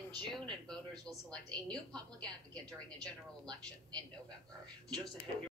in June, and voters will select a new public advocate during the general election in November. Just ahead here.